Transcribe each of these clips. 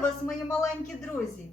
вас, мої маленькі друзі!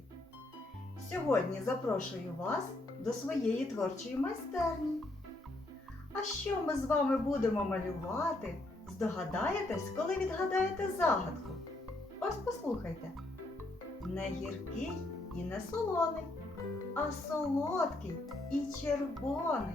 Сьогодні запрошую вас до своєї творчої майстерні. А що ми з вами будемо малювати? Здогадаєтесь, коли відгадаєте загадку? Ось послухайте. Не гіркий і не солоний, а солодкий і червоний.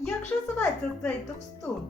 Як же зветься цей товстун?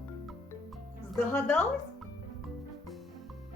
Здогадались?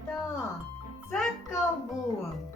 Так, це кавун.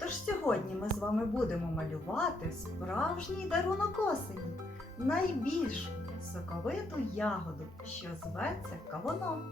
Тож сьогодні ми з вами будемо малювати справжній дарунок осені, найбільшу соковиту ягоду, що зветься кавуном.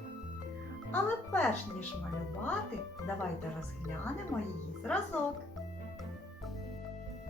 Але перш ніж малювати, давайте розглянемо її зразок.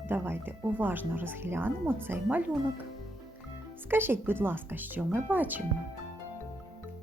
Давайте уважно розглянемо цей малюнок. Скажіть, будь ласка, що ми бачимо?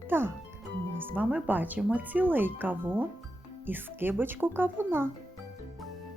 Так, ми з вами бачимо цілий кавун і скибочку кавуна.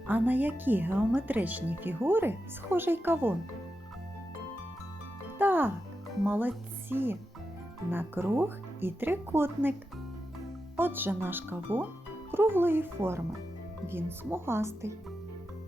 А на які геометричні фігури схожий кавун? Так, молодці! На круг і трикутник. Отже, наш кавун круглої форми. Він смугастий.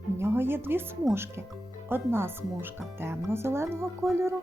У нього є дві смужки. Одна смужка темно-зеленого кольору,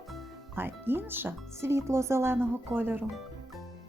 а інша світло-зеленого кольору.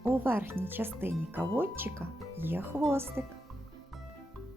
У верхній частині кавунчика є хвостик.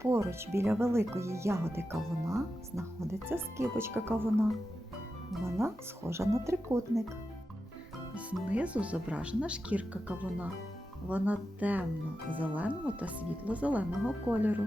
Поруч біля великої ягоди кавуна знаходиться скибочка кавуна. Вона схожа на трикутник. Знизу зображена шкірка кавуна. Вона темно-зеленого та світло-зеленого кольору.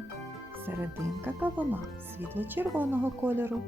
Серединка кавуна світло-червоного кольору.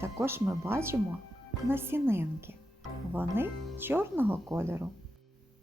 Також ми бачимо насінинки. Вони чорного кольору.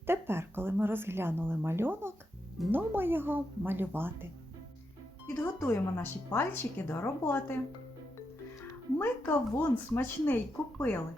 Тепер, коли ми розглянули малюнок, нумо його малювати. Підготуємо наші пальчики до роботи. Ми кавун смачний купили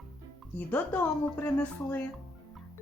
і додому принесли.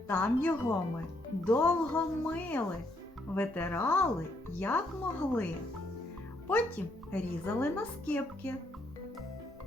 Там його ми довго мили, витирали, як могли. Потім різали на скибки.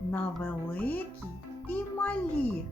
На великі і малі.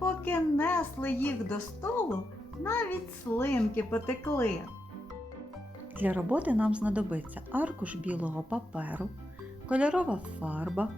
Поки несли їх до столу, навіть слинки потекли. Для роботи нам знадобиться аркуш білого паперу, кольорова фарба,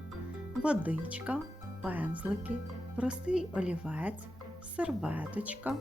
водичка, пензлики, простий олівець, серветочка,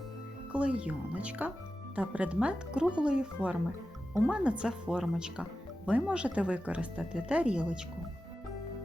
клейоночка та предмет круглої форми. У мене це формочка. Ви можете використати тарілочку.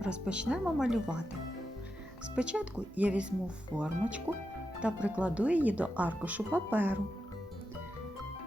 Розпочнемо малювати. Спочатку я візьму формочку та прикладу її до аркушу паперу.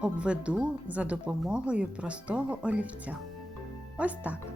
Обведу за допомогою простого олівця. Ось так.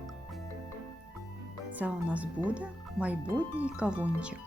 Це у нас буде майбутній кавунчик.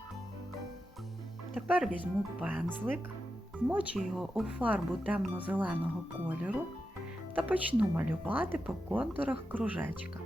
Тепер візьму пензлик, вмочу його у фарбу темно-зеленого кольору та почну малювати по контурах кружечка.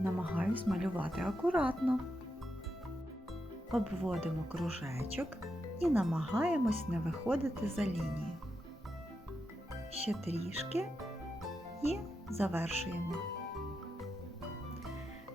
Намагаюсь малювати акуратно. Обводимо кружечок і намагаємось не виходити за лінію. Ще трішки і завершуємо.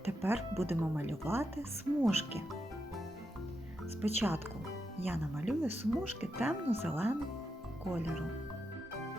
Тепер будемо малювати смужки. Спочатку я намалюю смужки темно-зеленого кольору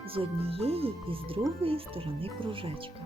з однієї і з другої сторони кружечка.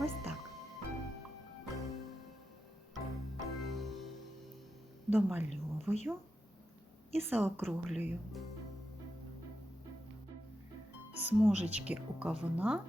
Ось так. Домальовую і заокруглюю. Смужечки у кавуна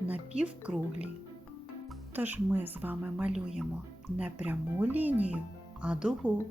напівкруглі. Тож ми з вами малюємо не пряму лінію, а дугу.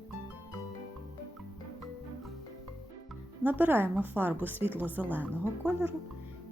Набираємо фарбу світло-зеленого кольору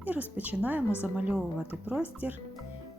і розпочинаємо замальовувати простір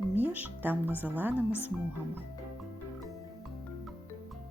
між темно-зеленими смугами.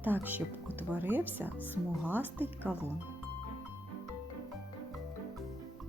Так, щоб утворився смугастий кавун.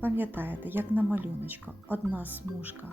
Пам'ятаєте, як на малюночку, одна смужка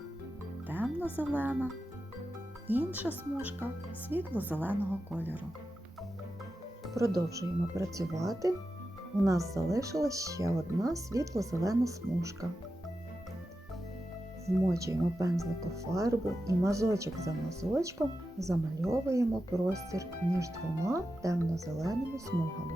темно-зелена, інша смужка світло-зеленого кольору. Продовжуємо працювати. У нас залишилась ще одна світло-зелена смужка. Вмочуємо пензлик у фарбу і мазочок за мазочком замальовуємо простір між двома темно-зеленими смугами.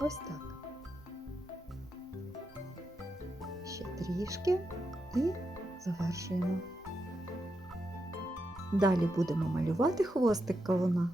Ось так. Ще трішки і Завершуємо. Далі будемо малювати хвостик кавуна.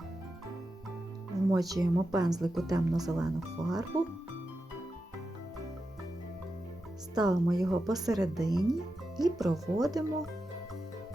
Вмочуємо пензлик у темно-зелену фарбу. Ставимо його посередині і проводимо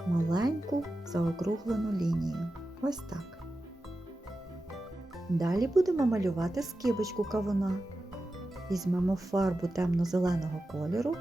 маленьку заокруглену лінію. Ось так. Далі будемо малювати скибочку кавуна. Візьмемо фарбу темно-зеленого кольору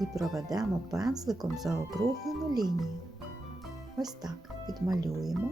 і проведемо пензликом заокруглену лінію. Ось так підмалюємо.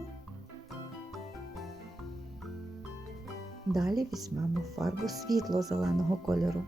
Далі візьмемо фарбу світло-зеленого кольору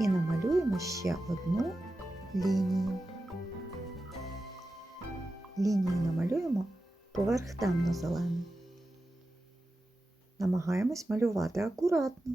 і намалюємо ще одну лінію. Лінію намалюємо поверх темно-зелений. Намагаємось малювати акуратно,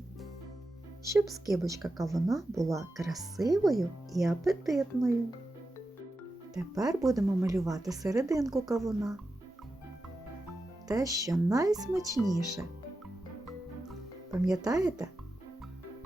щоб скибочка кавуна була красивою і апетитною. Тепер будемо малювати серединку кавуна. Те, що найсмачніше. Пам'ятаєте?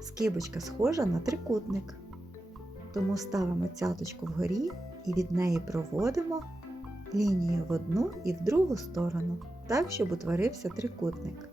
Скибочка схожа на трикутник. Тому ставимо цяточку вгорі і від неї проводимо лінію в одну і в другу сторону, так, щоб утворився трикутник.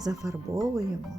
Зафарбовуємо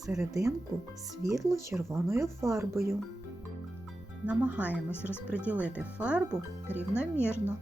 серединку світло-червоною фарбою. Намагаємось розподілити фарбу рівномірно,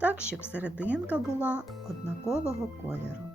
так, щоб серединка була однакового кольору.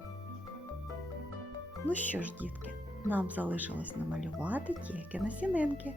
Ну що ж, дітки, нам залишилось намалювати тільки насінинки.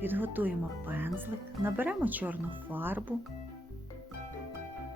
Підготуємо пензлик, наберемо чорну фарбу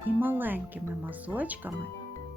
і маленькими мазочками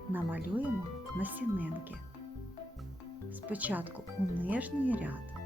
намалюємо насінинки. Спочатку у нижній ряд.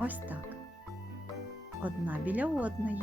Ось так. Одна біля одної.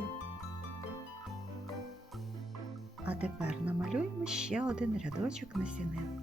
А тепер намалюємо ще один рядочок насінин.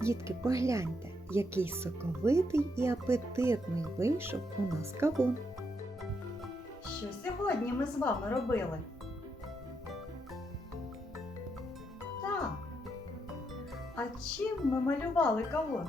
Дітки, погляньте, який соковитий і апетитний вийшов у нас кавун. Що сьогодні ми з вами робили? А чим ми малювали кавун?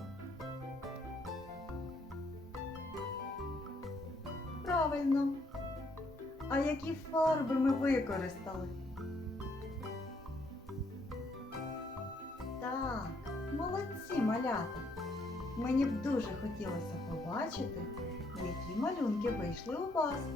Правильно. А які фарби ми використали? Так, молодці малята. Мені б дуже хотілося побачити, які малюнки вийшли у вас.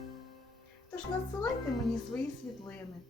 Тож надсилайте мені свої світлини.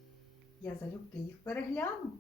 Я залюбки їх перегляну.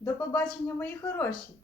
До побачення, мої хороші!